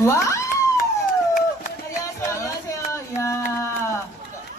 와! 안녕하세요, 안녕하세요. 이야.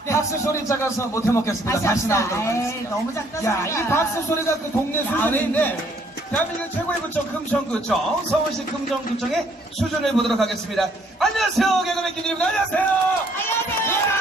네. 박수 소리 작아서 못 해먹겠습니다. 다시 나오도록 에이, 하겠습니다. 너무 작다. 야, 이 박수 소리가 그 동네 수준인데, 대한민국 최고의 구청 금천구청, 서울시 금정구청의 수준을 보도록 하겠습니다. 안녕하세요, 개그맨 김입니다. 안녕하세요. 안녕하세요.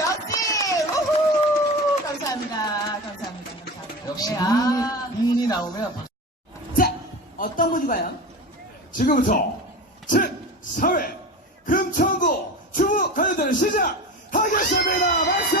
역시! 우후! 감사합니다. 감사합니다. 감사합니다. 역시 네, 아. 미인이, 미인이 나오면 박수. 자, 어떤 분이 과연? 지금부터 제4회 금천구 주부 가요대를 시작하겠습니다. 박수!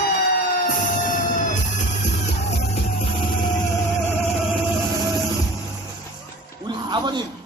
우리 아버님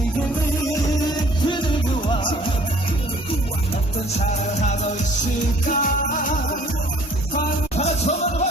지금은 그 누구와 어떤 사랑하고 있을까 다 같이 한번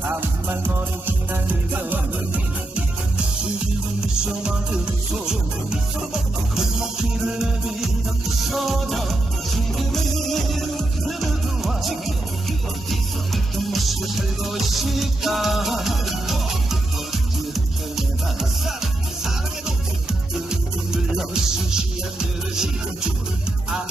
한말 머리 휘날리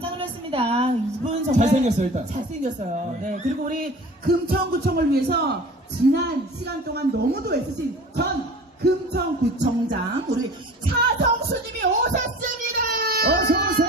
깜짝 놀랐습니다. 이분 정말 잘생겼어요, 일단. 잘생겼어요. 네. 그리고 우리 금천구청을 위해서 지난 시간 동안 너무도 애쓰신 전 금천구청장 우리 차성수님이 오셨습니다. 어서 오세요!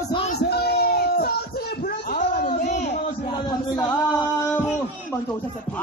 어서 오세요! 청춘을 불러주시다고 아유, 하는데 반갑습니다, 야. 아유. 팬이 먼저 오셨어요. 팬분.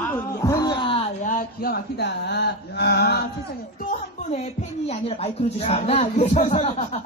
아, 야, 야, 기가 막히다. 야. 아, 세상에 또 한 분의 팬이 아니라 마이크를 야, 주시구나. 우리 세상에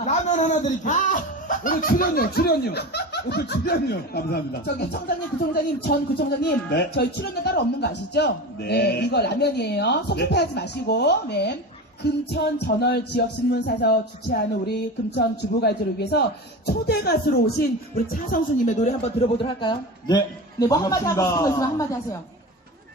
라면 하나 드릴게요. 아. 오늘 출연료, 출연료. 오늘 출연료. 감사합니다. 저기 청장님, 구청장님, 전 구청장님, 네. 저희 출연료 따로 없는 거 아시죠? 네. 이거 라면이에요. 섭섭해하지 마시고, 네. 금천 전월 지역신문사에서 주최하는 우리 금천 주부가요제를 위해서 초대 가수로 오신 우리 차성수님의 노래 한번 들어보도록 할까요? 네. 네, 뭐 한마디 하고 싶은 거 있으면. 한마디 하세요.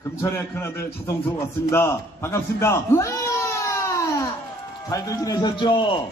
금천의 큰아들 차동수 같습니다. 반갑습니다. 우와! 잘들 지내셨죠?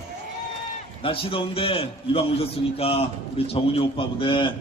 날씨 더운데 이방 오셨으니까 우리 정훈이 오빠 부대,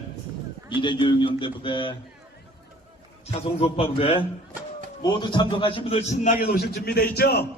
미래교육연대 부대, 차성수 오빠 부대 모두 참석하신 분들 신나게 노실 준비돼 있죠?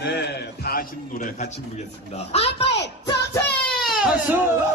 네, 다 아시는 노래 같이 부르겠습니다. 아빠의 정체! 박수!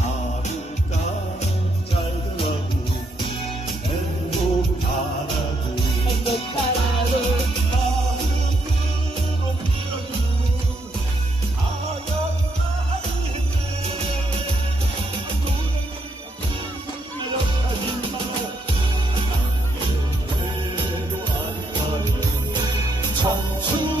청춘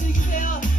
마지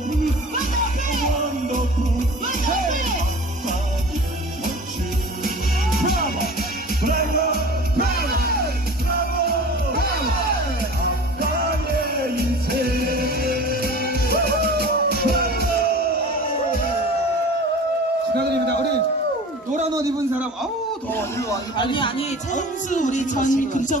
아니, 아니, 차영수 우리 전 금천.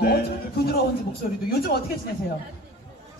네. 부드러운지 목소리도 요즘 어떻게 지내세요?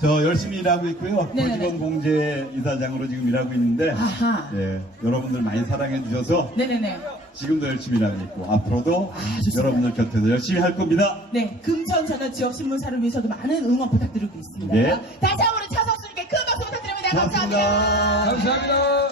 저 열심히 일하고 있고요. 네네네. 고직원 공제 이사장으로 지금 일하고 있는데, 아하. 예, 여러분들 많이 사랑해 주셔서 네네네. 지금도 열심히 일하고 있고 앞으로도 아. 여러분들 곁에서 열심히 할 겁니다. 네, 금천 전화 지역 신문사를 위해서도 많은 응원 부탁드리고 있습니다. 네. 다시 한번 우리 차성수님께 큰 박수 부탁드립니다. 감사합니다. 감사합니다.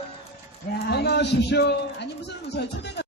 야, 건강하십시오. 아니 무슨 저희 초대가